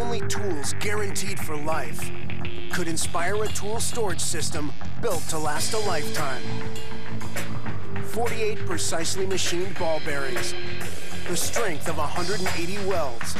Only tools guaranteed for life could inspire a tool storage system built to last a lifetime. 48 precisely machined ball bearings, the strength of 180 welds,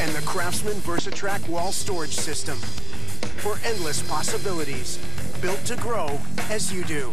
and the Craftsman VersaTrack wall storage system for endless possibilities, built to grow as you do.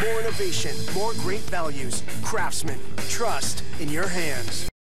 More innovation, more great values. Craftsman, trust in your hands.